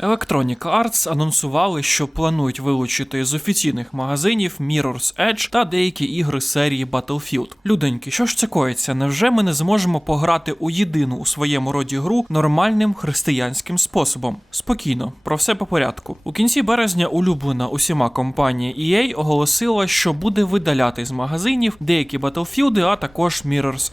Electronic Arts анонсували, що планують вилучити з офіційних магазинів Mirror's Edge та деякі ігри серії Battlefield. Люденьки, що ж це коїться? Невже ми не зможемо пограти у єдину у своєму роді гру нормальним християнським способом? Спокійно, про все по порядку. У кінці березня улюблена усіма компанія EA оголосила, що буде видаляти з магазинів деякі Battlefield, а також Mirror's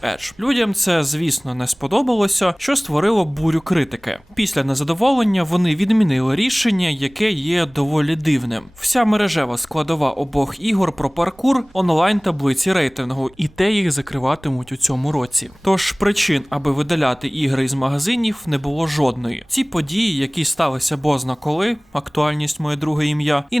Edge. Людям це, звісно, не сподобалося, що створило бурю критики. Після незадоволення вони відмінили рішення, яке є доволі дивним. Вся мережева складова обох ігор про паркур онлайн таблиці рейтингу, і те їх закриватимуть у цьому році. Тож причин, аби видаляти ігри із магазинів, не було жодної. Ці події, які сталися бозна коли, актуальність моє друге ім'я, і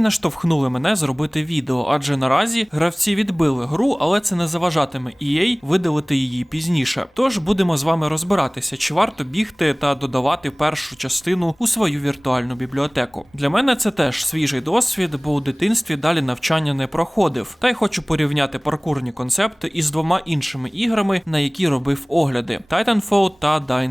наштовхнули мене зробити відео, адже наразі гравці відбили гру, але це не заважатиме EA видалити її пізніше. Тож будемо з вами розбиратися, чи варто бігти та додавати першу частину у свою віртуальну бібліотеку. Для мене це теж свіжий досвід, бо у дитинстві далі навчання не проходив. Та й хочу порівняти паркурні концепти із двома іншими іграми, на які робив огляди: Titanfall та Dying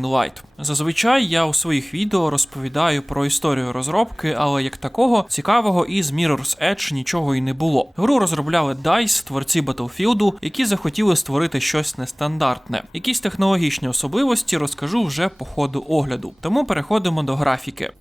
Light. Зазвичай я у своїх відео розповідаю про історію розробки, але як такого цікавого із Mirror's Edge нічого і не було. Гру розробляли DICE, творці Battlefield, які захотіли створити щось нестандартне. Якісь технологічні особливості розкажу вже по ходу огляду. Тому переходимо до графіки.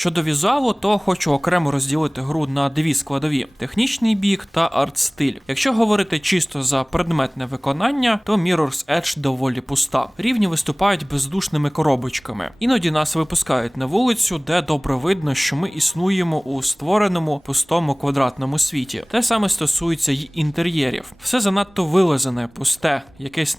Щодо візуалу, то хочу окремо розділити гру на дві складові: технічний бік та арт-стиль. Якщо говорити чисто за предметне виконання, то Mirror's Edge доволі пуста. Рівні виступають бездушними коробочками. Іноді нас випускають на вулицю, де добре видно, що ми існуємо у створеному пустому квадратному світі. Те саме стосується й інтер'єрів. Все занадто вилазене, пусте, якесь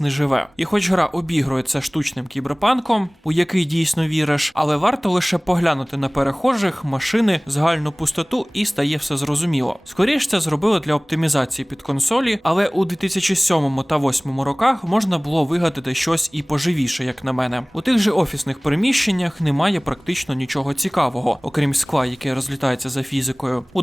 неживе. І хоч гра обігрує це штучним кіберпанком, у який дійсно віриш, але варто лише поглянути на перехожих, машини, загальну пустоту і стає все зрозуміло. Скоріше це зробили для оптимізації під консолі, але у 2007 та 2008 роках можна було вигадати щось і поживіше, як на мене. У тих же офісних приміщеннях немає практично нічого цікавого, окрім скла, яке розлітається за фізикою. У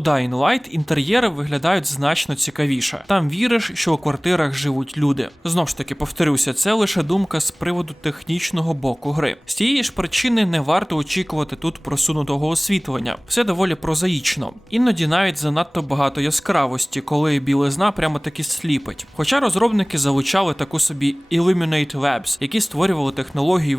Dying Light інтер'єри виглядають значно цікавіше. Там віриш, що у квартирах живуть люди. Знов ж таки, повторюся, це лише думка з приводу технічного боку гри. З тієї ж причини не варто очікувати тут просунутого освітлення. Все доволі прозаїчно. Іноді навіть занадто багато яскравості, коли білизна прямо таки сліпить. Хоча розробники залучали таку собі Illuminate Labs, які створювали технологію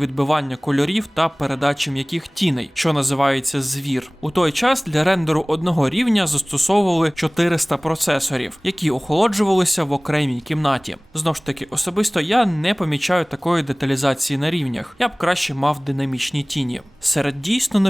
відбивання кольорів та передачі м'яких тіней, що називається звір. У той час для рендеру одного рівня застосовували 400 процесорів, які охолоджувалися в окремій кімнаті. Знов ж таки, особисто я не помічаю такої деталізації на рівнях. Я б краще мав динамічні тіні. Серед дійсно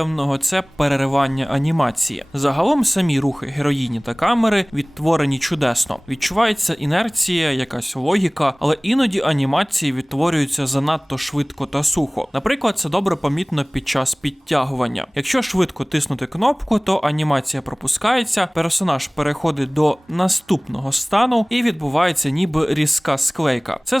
неприємного це переривання анімації. Загалом самі рухи героїні та камери відтворені чудесно. Відчувається інерція, якась логіка, але іноді анімації відтворюються занадто швидко та сухо. Наприклад, це добре помітно під час підтягування. Якщо швидко тиснути кнопку, то анімація пропускається, персонаж переходить до наступного стану і відбувається ніби різка склейка. Це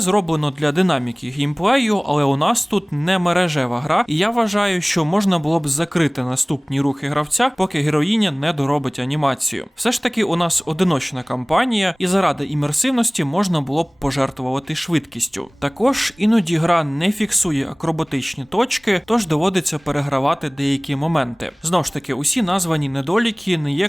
зроблено для динаміки геймплею, але у нас тут не мережева гра, і я вважаю, що можна було б закрити наступні рухи гравця, поки героїня не доробить анімацію. Все ж таки, у нас одиночна кампанія, і заради імерсивності можна було б пожертвувати швидкістю. Також іноді гра не фіксує акробатичні точки, тож доводиться перегравати деякі моменти. Знову ж таки, усі названі недоліки не є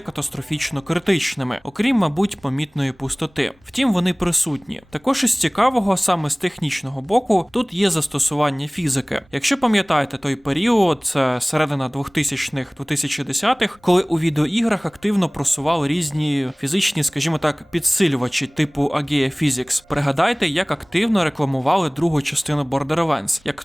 катастрофічно критичними, окрім, мабуть, помітної пустоти. Втім, вони присутні. Також із цікавого, саме з технічного боку, тут є застосування фізики. Якщо пам'ятаєте той період, це середина 2000-х, 2010-х, коли у відеоіграх активно просували різні фізичні, скажімо так, підсилювачі типу Agea Physics. Пригадайте, як активно рекламували другу частину Borderlands, як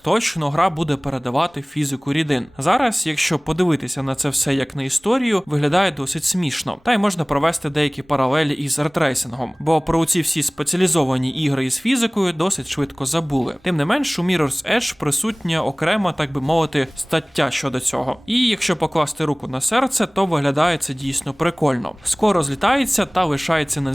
точно гра буде передавати фізику рідин. Зараз, якщо подивитися на це все як на історію, виглядає досить смішно, та й можна провести деякі паралелі із ретрейсингом, бо про ці всі спеціалізовані ігри із фізикою досить швидко забули. Тим не менш, у Mirror's Edge присутня окрема, так би мовити, стаття щодо цього. І якщо покласти руку на серце, то виглядає це дійсно прикольно. Скоро злітається та лишається на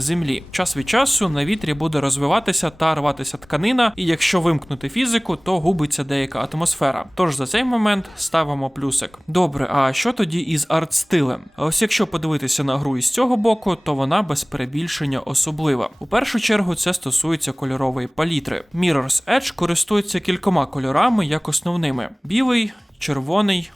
землі. Час від часу на вітрі буде розвиватися та рватися тканина, і якщо вимкнути фізику, то губиться деяка атмосфера. Тож за цей момент ставимо плюсик. Добре, а що тоді із арт-стилем? Ось якщо подивитися на гру із цього боку, то вона без перебільшення особлива. У першу чергу це стосується кольорової палітри. Mirror's Edge користується кількома кольорами як основними: білий, червоний,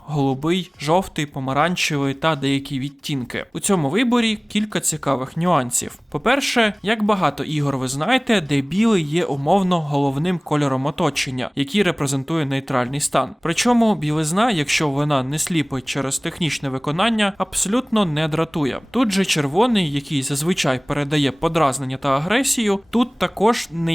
голубий, жовтий, помаранчевий та деякі відтінки. У цьому виборі кілька цікавих нюансів. По-перше, як багато ігор ви знаєте, де білий є умовно головним кольором оточення, який репрезентує нейтральний стан. Причому білизна, якщо вона не сліпить через технічне виконання, абсолютно не дратує. Тут же червоний, який зазвичай передає подразнення та агресію, тут також не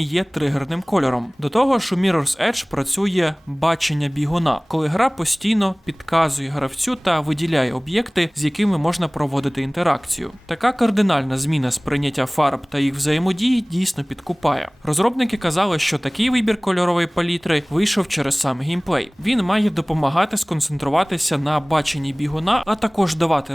є тригерним кольором. До того ж, у Mirror's Edge працює бачення бігуна, коли гра постійно підказує гравцю та виділяє об'єкти, з якими можна проводити інтеракцію. Така кардинальна зміна сприйняття фарб та їх взаємодії дійсно підкупає. Розробники казали, що такий вибір кольорової палітри вийшов через сам геймплей. Він має допомагати сконцентруватися на баченні бігуна, а також давати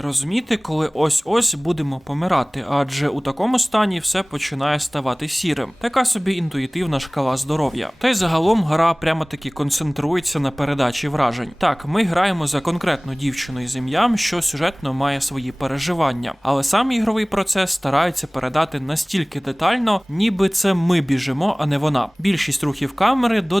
розуміти, коли ось-ось будемо помирати, адже у такому стані все починає ставати сірим. Така собі інтуїтивна шкала здоров'я. Та й загалом гра прямо таки концентрується на передачі вражень. Так, ми граємо за конкретну дівчину із ім'ям, що сюжетно має свої переживання, але сам ігровий процес старається передати настільки детально, ніби це ми біжимо, а не вона. Більшість рухів камери до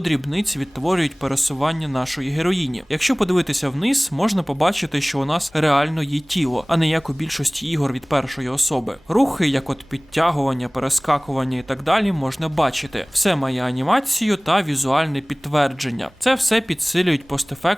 дрібниць відтворюють пересування нашої героїні. Якщо подивитися вниз, можна побачити, що у нас реально є тіло, а не як у більшості ігор від першої особи. Рухи, як от підтягування, перескакування і так далі, можна бачити. Все має анімацію та візуальне підтвердження. Це все підсилюють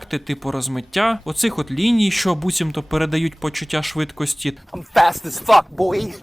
постефекти типу розмиття, оцих от ліній, що буцімто передають почуття швидкості, I'm fast as fuck, boy.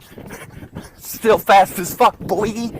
Still fast as fuck, boy.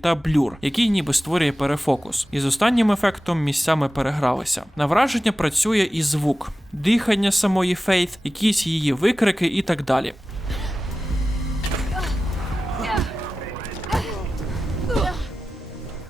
та блюр, який ніби створює перефокус. І з останнім ефектом місцями перегралися. На враження працює і звук, дихання самої Фейт, якісь її викрики і так далі.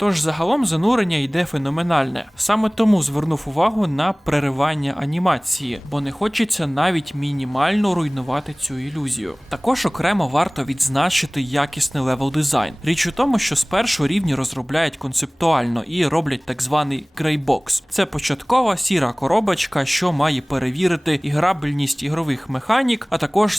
Тож загалом занурення йде феноменальне. Саме тому звернув увагу на переривання анімації, бо не хочеться навіть мінімально руйнувати цю ілюзію. Також окремо варто відзначити якісний левел дизайн. Річ у тому, що спершу рівні розробляють концептуально і роблять так званий грейбокс. Це початкова сіра коробочка, що має перевірити іграбельність ігрових механік, а також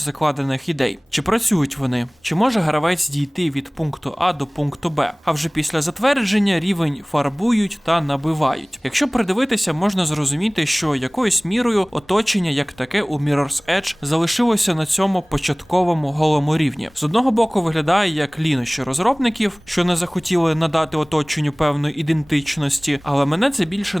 закладених ідей. Чи працюють вони? Чи може гравець дійти від пункту А до пункту Б? А вже після затвердження рівень фарбують та набивають. Якщо придивитися, можна зрозуміти, що якоюсь мірою оточення як таке у Mirror's Edge залишилося на цьому початковому голому рівні. З одного боку виглядає як лінощі розробників, що не захотіли надати оточенню певної ідентичності, але мене це більше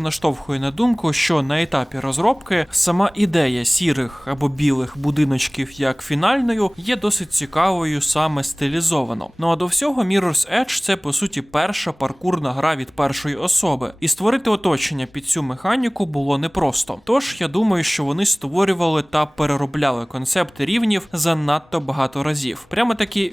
наштовхує на думку, що на етапі розробки сама ідея сірих або білих будиночків як фінальною є досить цікавою саме стилізовано. Ну а до всього Mirror's Edge це по суті перша паркурна гра від першої особи, і створити оточення під цю механіку було непросто. Тож я думаю, що вони створювали та переробляли концепт рівнів занадто багато разів. Прямо таки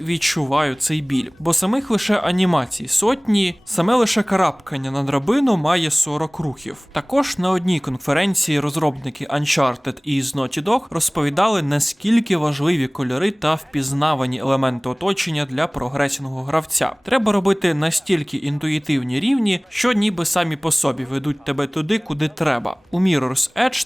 відчуваю цей біль, бо самих лише анімацій сотні, саме лише карабкання на драбину має 40 рухів. Також на одній конференції розробники Uncharted і Naughty Dog розповідали, наскільки важливі кольори та впізнавані елементи оточення для прогресінгового гравця. Треба робити настільки інтуїтивні рівні, що ніби самі по собі ведуть тебе туди, куди треба. У Mirror's Edge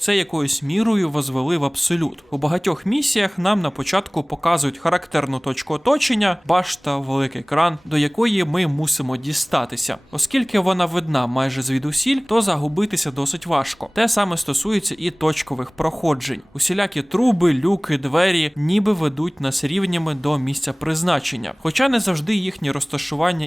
це якоюсь мірою возвели в абсолют. У багатьох місіях нам на початку показують характерну точку оточення, башта, великий екран, до якої ми мусимо дістатися. Оскільки вона видна майже звідусіль, то загубитися досить важко. Те саме стосується і точкових проходжень. Усілякі труби, люки, двері ніби ведуть нас рівнями до місця призначення, хоча не завжди їхнє розташування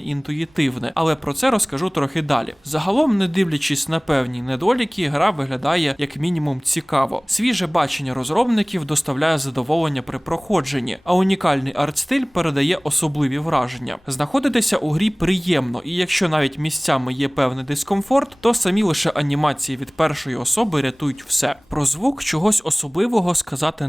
інтуїтивне, але про це розкажу трохи далі. Загалом, не дивлячись на певні недоліки, гра виглядає як мінімум цікаво. Свіже бачення розробників доставляє задоволення при проходженні, а унікальний артстиль передає особливі враження. Знаходитися у грі приємно, і якщо навіть місцями є певний дискомфорт, то самі лише анімації від першої особи рятують все. Про звук чогось особливого сказати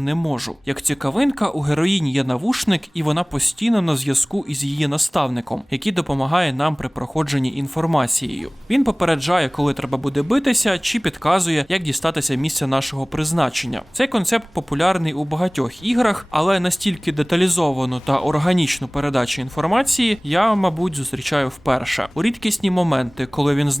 не можу. Як цікавинка, у героїні є навушник, і вона постійно на зв'язку із її наставником, який допомагає нам при проходженні інформацією. Він попереджає, коли треба буде битися, чи підказує, як дістатися місця нашого призначення. Цей концепт популярний у багатьох іграх, але настільки деталізовану та органічну передачу інформації я, мабуть, зустрічаю вперше. У рідкісні моменти, коли він з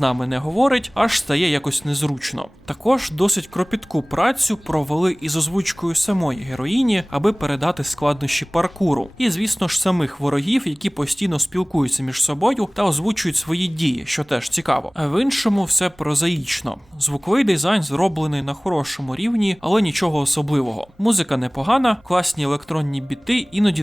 нами не говорить, аж стає якось незручно. Також досить кропітку працю провели із озвучкою самої героїні, аби передати складнощі паркуру, і звісно ж самих ворогів, які постійно спілкуються між собою та озвучують свої дії, що теж цікаво. А в іншому все прозаїчно. Звуковий дизайн зроблений на хорошому рівні, але нічого особливого. Музика непогана, класні електронні біти, іноді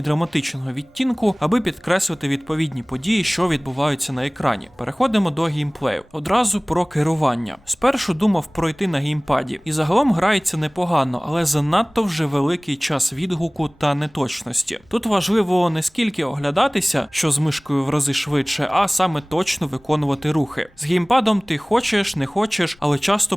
драматичного відтінку, аби підкреслити відповідні події, що відбуваються на екрані. Переходимо до геймплею. Одразу про керування. Спершу думав пройти на геймпаді, і загалом грається непогано, але занадто вже великий час відгуку та неточності. Тут важливо не скільки оглядатися, що з мишкою в рази швидше, а саме точно виконувати рухи. З геймпадом ти хочеш, не хочеш, але часто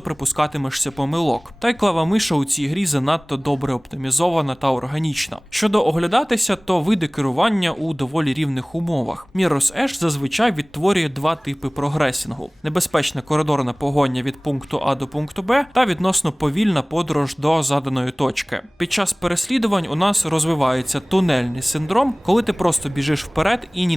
припускатимешся помилок. Та й клава миша у цій грі занадто добре оптимізована та органічна. Щодо оглядатися, то види керування у доволі рівних умовах. Mirror's Edge зазвичай відтворює два типи прогресінгу: небезпечна коридорна погоня від пункту А до пункту Б та відносно повільна подорож до заданої точки. Під час переслідувань у нас розвивається тунельний синдром, коли ти просто біжиш вперед і ні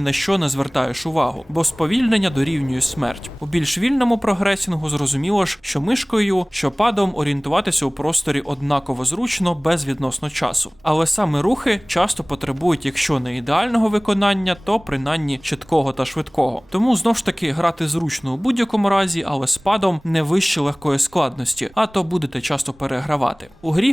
на що не звертаєш увагу, бо сповільнення дорівнює смерть. У більш вільному прогресінгу зрозуміло ж, що мишкою, що падом орієнтуватися у просторі однаково зручно без відносно часу. Але саме рухи часто потребують, якщо не ідеального виконання, то принаймні чіткого та швидкого. Тому знов ж таки грати зручно у будь-якому разі, але з падом не вище легкої складності, а то будете часто перегравати. У грі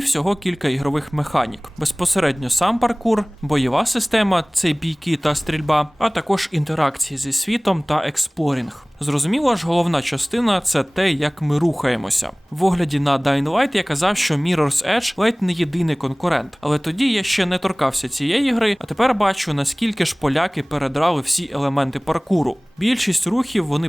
всього кілька ігрових механік. Безпосередньо сам паркур, бойова система, це бійки та стрільба, а також інтеракції зі світом та експлорінг. Зрозуміло ж, головна частина це те, як ми рухаємося. В огляді на Dying Light я казав, що Mirror's Edge ледь не єдиний конкурент, але тоді я ще не торкався цієї гри, а тепер бачу, наскільки ж поляки передрали всі елементи паркуру. Більшість рухів вони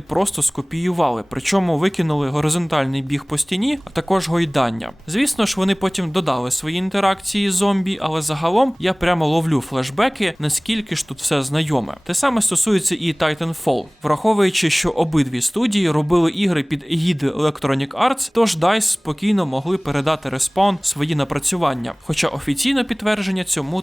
просто скопіювали, причому викинули горизонтальний біг по стіні, а також гойдання. Звісно ж, вони потім додали свої інтеракції з зомбі, але загалом я прямо ловлю флешбеки, наскільки ж тут все знайоме. Те саме стосується і Titanfall, враховуючи, що обидві студії робили ігри під егідою Electronic Arts, тож DICE спокійно могли передати Respawn свої напрацювання, хоча офіційне підтвердження цьому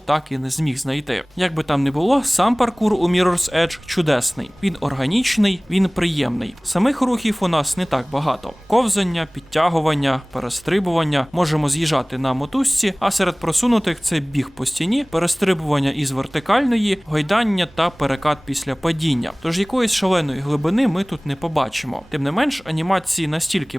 так і не зміг знайти. Як би там не було, сам паркур у Mirror's Edge чудесний. Він органічний, він приємний. Самих рухів у нас не так багато: ковзання, підтягування, перестрибування. Можемо з'їжджати на мотузці, а серед просунутих це біг по стіні, перестрибування із вертикальної, гойдання та перекат після падіння. Тож якоїсь шаленої глибини ми тут не побачимо. Тим не менш, анімації настільки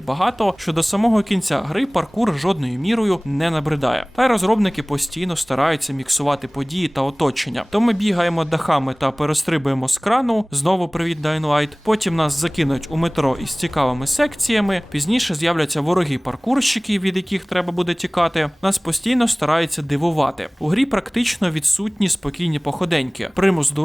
багато, що до самого кінця гри паркур жодною мірою не набридає. Та й розробники постійно стараються міксувати події та оточення. То ми бігаємо дахами та перестрибуємо з крану, знову привіт Light. Потім нас закинуть у метро із цікавими секціями. Пізніше з'являться вороги паркурщики, від яких треба буде тікати. Нас постійно стараються дивувати. У грі практично відсутні спокійні походеньки. Примус до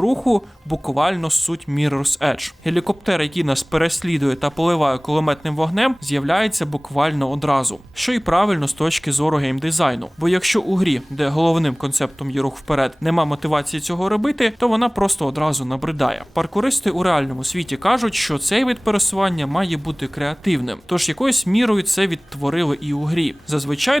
руху буквально суть Mirror's Edge. Гелікоптер, який нас переслідує та поливає кулеметним вогнем, з'являється буквально одразу. Що і правильно з точки зору геймдизайну. Бо якщо у грі, де головним концептом є рух вперед, нема мотивації цього робити, то вона просто одразу набридає. Паркуристи у реальному світі кажуть, що цей вид пересування має бути креативним, тож якоюсь мірою це відтворили і у грі. Зазвичай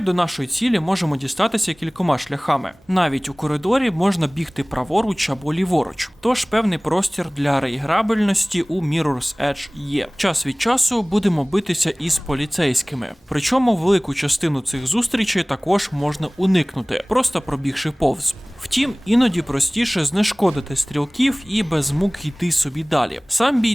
до нашої цілі можемо дістатися кількома шляхами. Навіть у коридорі можна бігти праворуч або ліворуч. Тож певний простір для реіграбельності у Mirror's Edge є. Час від часу будемо битися із поліцейськими. Причому велику частину цих зустрічей також можна уникнути, просто пробігши повз. Втім, іноді простіше знешкодити стрілків і без мук йти собі далі. Сам бій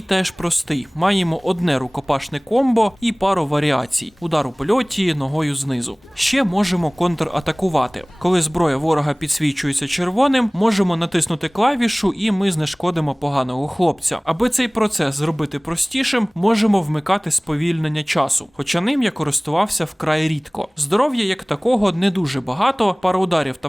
теж простий. Маємо одне рукопашне комбо і пару варіацій: удар у польоті ногою знизу. Ще можемо контратакувати. Коли зброя ворога підсвічується червоним, можемо натиснути клавішу, і ми знешкодимо поганого хлопця. Аби цей процес зробити простішим, можемо вмикати сповільнення часу, хоча ним я користувався вкрай рідко. Здоров'я як такого не дуже багато, пара ударів та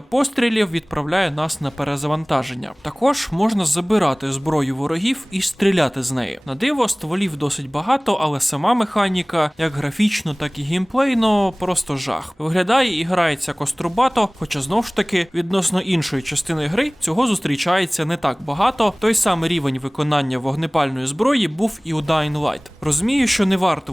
пострілів відправляє нас на перезавантаження. Також можна забирати зброю ворогів і стріляти з неї. На диво стволів досить багато, але сама механіка, як графічно, так і геймплейно, просто жах. Виглядає і грається кострубато, хоча знов ж таки відносно іншої частини гри цього зустрічається не так багато. Той самий рівень виконання вогнепальної зброї був і у Dying Light. Розумію, що не варто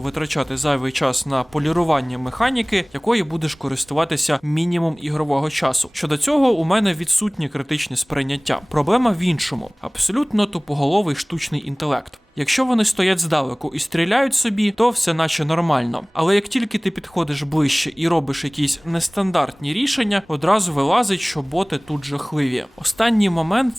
витрачати зайвий час на полірування механіки, якої будеш користуватися мінімум ігрового часу. Щодо цього, у мене відсутні критичні сприйняття. Проблема в іншому: абсолютно тупоголовий штучний інтелект. Якщо вони стоять здалеку і стріляють собі, то все наче нормально. Але як тільки ти підходиш ближче і робиш якісь нестандартні рішення, одразу вилазить, що боти тут жахливі. Останній момент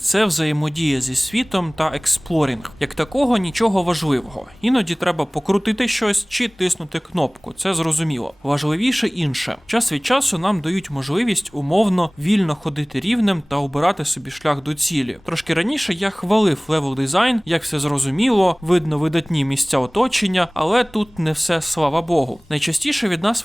це взаємодія зі світом та експлорінг. Як такого нічого важливого. Іноді треба покрутити щось чи тиснути кнопку, це зрозуміло. Важливіше інше. Час від часу нам дають можливість умовно вільно ходити рівнем та обирати собі шлях до цілі. Трошки раніше я хвалив левел дизайн, як все зрозуміло, видно видатні місця оточення, але тут не все слава Богу. Найчастіше від нас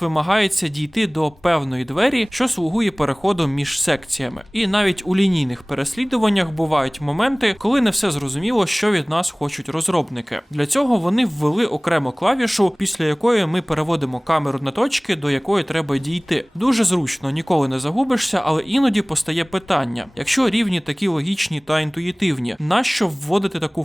вимагається дійти до певної двері, що слугує переходом між секціями. І навіть у лінійних переслідуваннях бувають моменти, коли не все зрозуміло, що від нас хочуть розробники. Для цього вони ввели окрему клавішу, після якої ми переводимо камеру на точки, до якої треба дійти. Дуже зручно, ніколи не загубишся, але іноді постає питання: якщо рівні такі логічні та інтуїтивні, нащо вводити таку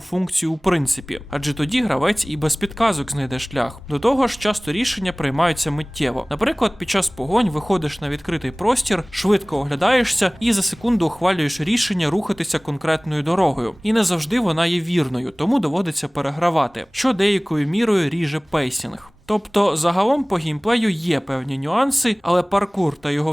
функцію у принципі? Адже тоді гравець і без підказок знайде шлях. До того ж, часто рішення приймаються миттєво. Наприклад, під час погонь виходиш на відкритий простір, швидко оглядаєшся і за секунду ухвалюєш рішення рухатися конкретною дорогою. І не завжди вона є вірною, тому доводиться перегравати, що деякою мірою ріже пейсінг. Тобто, загалом по геймплею є певні нюанси, але паркур та його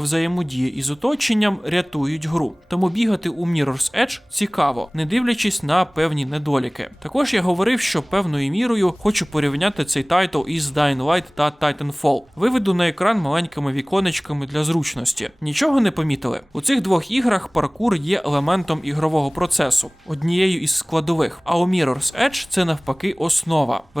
взаємодія із оточенням рятують гру. Тому бігати у Mirror's Edge цікаво, не дивлячись на певні недоліки. Також я говорив, що певною мірою хочу порівняти цей тайтл із Dying Light та Titanfall. Виведу на екран маленькими віконечками для зручності. Нічого не помітили. У цих двох іграх паркур є елементом ігрового процесу, однією із складових. А у Mirror's Edge це навпаки основа. В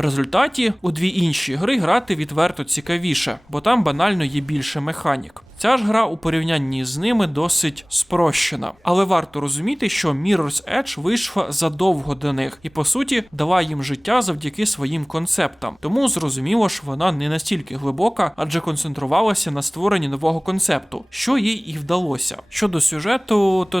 результаті у дві інші гри грати відверто цікавіше, бо там банально є більше механік. Ця ж гра у порівнянні з ними досить спрощена, але варто розуміти, що Mirror's Edge вийшла задовго до них і по суті дала їм життя завдяки своїм концептам. Тому зрозуміло ж вона не настільки глибока, адже концентрувалася на створенні нового концепту, що їй і вдалося. Щодо сюжету, то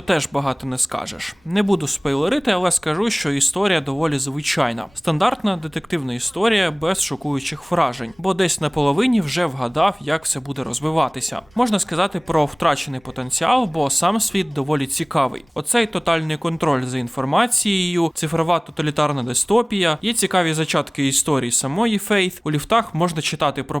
теж багато не скажеш. Не буду спойлерити, але скажу, що історія доволі звичайна. Стандартна детективна історія без шокуючих вражень, бо десь на половині вже вгадав, як все буде розвиватися. Можна сказати про втрачений потенціал, бо сам світ доволі цікавий. Оцей тотальний контроль за інформацією, цифрова тоталітарна дистопія, є цікаві зачатки історії самої Фейт. У ліфтах можна читати про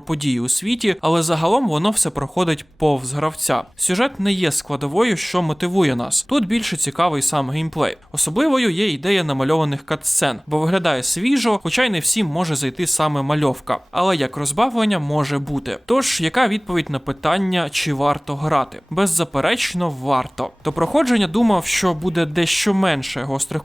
події у світі, але загалом воно все проходить повз гравця. Сюжет не є складовою, що мотивує нас. Тут більше цікавий сам геймплей. Особливою є ідея намальованих катсцен, бо виглядає свіжо, хоча й не всім може зайти саме мальовка. Але як розбавлення може бути. Тож, яка відповідь на питання, чи варто грати? Беззаперечно, варто. До проходження думав, що буде дещо менше гострих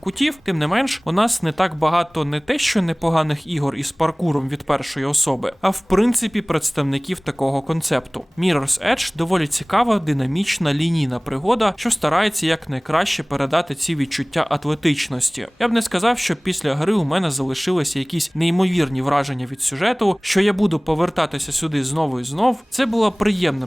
кутів, тим не менш, у нас не так багато не те, що непоганих ігор із паркуром від першої особи, а в принципі представників такого концепту. Mirror's Edge доволі цікава, динамічна лінійна пригода, що старається якнайкраще передати ці відчуття атлетичності. Я б не сказав, що після гри у мене залишилися якісь неймовірні враження від сюжету, що я буду повертатися сюди знову і знов. Це була приємна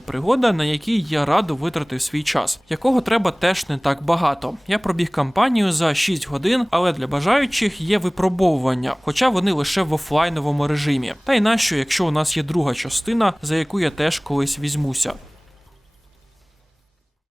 пригода, на якій я радо витратив свій час, якого треба теж не так багато. Я пробіг кампанію за 6 годин, але для бажаючих є випробовування, хоча вони лише в офлайновому режимі. Та й нащо, якщо у нас є друга частина, за яку я теж колись візьмуся.